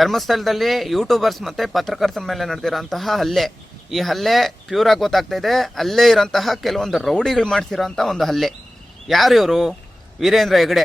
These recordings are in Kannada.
ಧರ್ಮಸ್ಥಳದಲ್ಲಿ ಯೂಟ್ಯೂಬರ್ಸ್ ಮತ್ತೆ ಪತ್ರಕರ್ತರ ಮೇಲೆ ನಡೆದಿರೋಂತಹ ಹಲ್ಲೆ. ಈ ಹಲ್ಲೆ ಪ್ಯೂರ್ ಆಗಿ ಗೊತ್ತಾಗ್ತಾ ಇದೆ. ಅಲ್ಲೇ ಇರೋಂತಹ ಕೆಲವೊಂದು ರೌಡಿಗಳು ಮಾಡಿಸಿರೋಂಥ ಒಂದು ಹಲ್ಲೆ. ಯಾರು ಇವರು? ವೀರೇಂದ್ರ ಹೆಗಡೆ.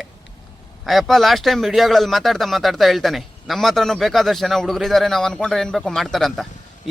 ಅಯ್ಯಪ್ಪ ಲಾಸ್ಟ್ ಟೈಮ್ ಮೀಡಿಯಾಗಳಲ್ಲಿ ಮಾತಾಡ್ತಾ ಮಾತಾಡ್ತಾ ಹೇಳ್ತಾನೆ, ನಮ್ಮ ಹತ್ರನೂ ಬೇಕಾದಷ್ಟು ಜನ ಹುಡುಗರಿದ್ದಾರೆ, ನಾವು ಅನ್ಕೊಂಡ್ರೆ ಏನು ಬೇಕೋ ಮಾಡ್ತಾರಂತ.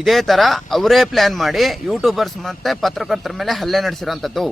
ಇದೇ ಥರ ಅವರೇ ಪ್ಲ್ಯಾನ್ ಮಾಡಿ ಯೂಟ್ಯೂಬರ್ಸ್ ಮತ್ತು ಪತ್ರಕರ್ತರ ಮೇಲೆ ಹಲ್ಲೆ ನಡೆಸಿರೋಂಥದ್ದು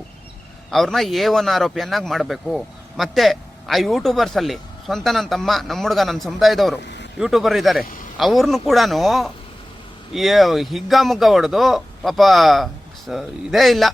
ಅವ್ರನ್ನ ಎ ಒನ್ ಆರೋಪಿಯನ್ನಾಗಿ ಮಾಡಬೇಕು. ಮತ್ತು ಆ ಯೂಟ್ಯೂಬರ್ಸಲ್ಲಿ ಸ್ವಂತ ನನ್ನ ತಮ್ಮ ನಮ್ಮ ಹುಡುಗ ನನ್ನ ಸಮುದಾಯದವರು ಯೂಟ್ಯೂಬರ್ ಇದ್ದಾರೆ. ಅವ್ರನ್ನೂ ಕೂಡ ಈ ಹಿಗ್ಗ ಮುಗ್ಗ ಹೊಡೆದು ಪಾಪ ಇದೇ ಇಲ್ಲ.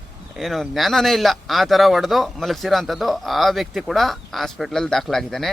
ಏನು, ಜ್ಞಾನನೇ ಇಲ್ಲ. ಆ ಥರ ಹೊಡೆದು ಮಲಗಿಸಿರೋ ಅಂಥದ್ದು ಆ ವ್ಯಕ್ತಿ ಕೂಡ ಹಾಸ್ಪಿಟ್ಲಲ್ಲಿ ದಾಖಲಾಗಿದ್ದಾನೆ.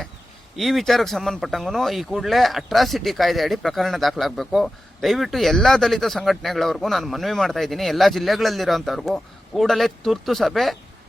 ಈ ವಿಚಾರಕ್ಕೆ ಸಂಬಂಧಪಟ್ಟಂಗೂ ಈ ಕೂಡಲೇ ಅಟ್ರಾಸಿಟಿ ಕಾಯ್ದೆ ಅಡಿ ಪ್ರಕರಣ ದಾಖಲಾಗಬೇಕು. ದಯವಿಟ್ಟು ಎಲ್ಲ ದಲಿತ ಸಂಘಟನೆಗಳವ್ರಿಗೂ ನಾನು ಮನವಿ ಮಾಡ್ತಾ ಇದ್ದೀನಿ. ಎಲ್ಲ ಜಿಲ್ಲೆಗಳಲ್ಲಿರೋಂಥವ್ರಿಗೂ ಕೂಡಲೇ ತುರ್ತು ಸಭೆ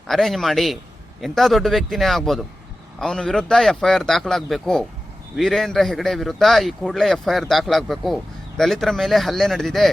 ಅರೇಂಜ್ ಮಾಡಿ. ಎಂಥ ದೊಡ್ಡ ವ್ಯಕ್ತಿನೇ ಆಗ್ಬೋದು. ಅವನ ವಿರುದ್ಧ ಎಫ್ ಐ ಆರ್ ದಾಖಲಾಗಬೇಕು. ವೀರೇಂದ್ರ ಹೆಗಡೆ ವಿರುದ್ಧ ಈ ಕೂಡಲೇ ಎಫ್ ಐ ಆರ್ ದಾಖಲಾಗಬೇಕು. ದಲಿತರ ಮೇಲೆ ಹಲ್ಲೆ ನಡೆದಿದೆ.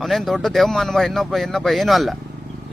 ಅವನೇನು ದೊಡ್ಡ ದೇವಮಾನವ ಇನ್ನೊಬ್ಬ ಇನ್ನೊಬ್ಬ ಏನೂ ಅಲ್ಲ.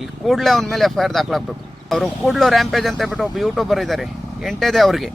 ಈ ಕೂಡಲೇ ಅವನ ಮೇಲೆ ಎಫ್ ಐ ಆರ್ ದಾಖಲಾಗಬೇಕು. ಅವರು ಕೂಡಲೂ ರ್ಯಾಂಪೇಜ್ ಅಂತ ಹೇಳ್ಬಿಟ್ಟು ಒಬ್ಬ ಯೂಟ್ಯೂಬರ್ ಇದ್ದಾರೆ ಎಂಟೇದೆ ಅವ್ರಿಗೆ.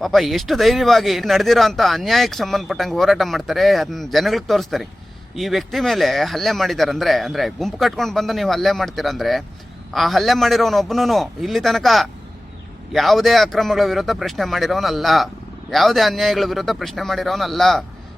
ಪಾಪ ಎಷ್ಟು ಧೈರ್ಯವಾಗಿ ನಡೆದಿರೋ ಅಂಥ ಅನ್ಯಾಯಕ್ಕೆ ಸಂಬಂಧಪಟ್ಟಂಗೆ ಹೋರಾಟ ಮಾಡ್ತಾರೆ, ಅದನ್ನ ಜನಗಳಿಗೆ ತೋರಿಸ್ತಾರೆ. ಈ ವ್ಯಕ್ತಿ ಮೇಲೆ ಹಲ್ಲೆ ಮಾಡಿದ್ದಾರೆ ಅಂದರೆ ಗುಂಪು ಕಟ್ಕೊಂಡು ಬಂದು ನೀವು ಹಲ್ಲೆ ಮಾಡ್ತೀರಂದರೆ ಆ ಹಲ್ಲೆ ಮಾಡಿರೋನೊಬ್ಬನೂ ಇಲ್ಲಿ ತನಕ ಯಾವುದೇ ಅಕ್ರಮಗಳ ವಿರುದ್ಧ ಪ್ರಶ್ನೆ ಮಾಡಿರೋನಲ್ಲ. ಯಾವುದೇ ಅನ್ಯಾಯಗಳ ವಿರುದ್ಧ ಪ್ರಶ್ನೆ ಮಾಡಿರೋನಲ್ಲ.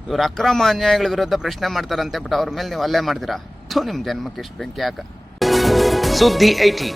ಇವರು ಅಕ್ರಮ ಅನ್ಯಾಯಗಳ ವಿರುದ್ಧ ಪ್ರಶ್ನೆ ಮಾಡ್ತಾರಂತೆ ಬಟ್ ಅವ್ರ ಮೇಲೆ ನೀವು ಅಲ್ಲೇ ಮಾಡ್ತೀರಾ? ಥು ನಿಮ್ಮ ಜನ್ಮಕ್ಕೆ ಇಷ್ಟು ಬೆಂಕಿ ಹಾಕ. ಸುದ್ದಿ ಐಟಿ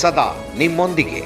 ಸದಾ ನಿಮ್ಮೊಂದಿಗೆ.